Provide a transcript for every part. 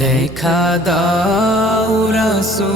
দেখা দাও রাসূলুল্লাহ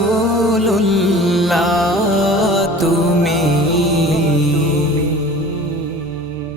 তুমি।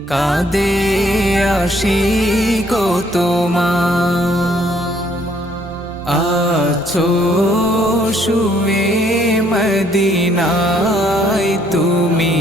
কাদে আসি কো তোমার। আছো শুয়ে মদিনায় তুমি।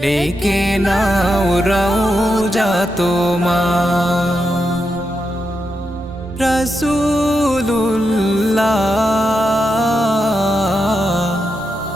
ডেকে নাও রওজা তোমার। রসুল্লাহ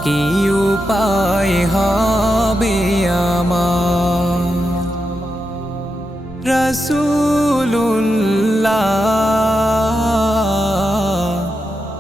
কি উপায় হবে আমার? রসুল্লাহ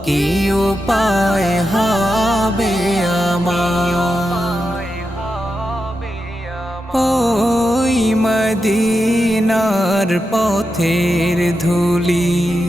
কি উপায় হবে আমার? ওই মদিনার পথের ধুলি।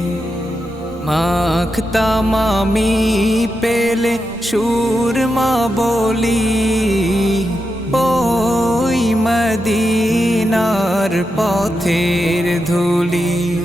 মাখতাম আমি পেলে সুরমা বলি। ওই মদিনার পথের ধুলি।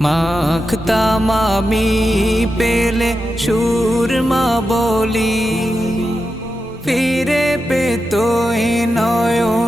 মাখতাম আমি পেলে সুরমা বলি। ফিরে পেত নূরের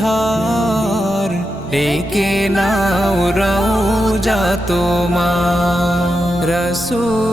আধার ডেকে নাও রওজা তোমার। রসুল্লাহ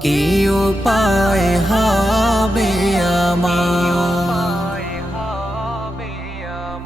কি উপায় হবে আমার।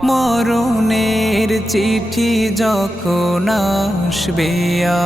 মরণের চিঠি যখন আসবে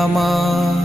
আমার।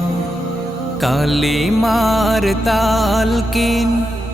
কালিমার তালকিন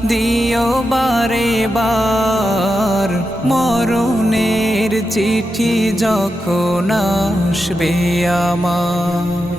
দিও বারে বার মরণের চিঠি যখন আসবে আমার।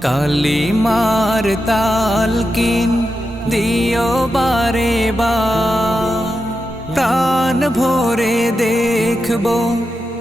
কালিমার তালকিন দিও বারে বার। প্রাণ ভরে দেখব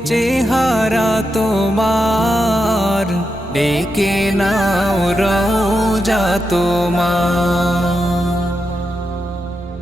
চেহারা তোমার। ডেকে নাও রওজা তোমার।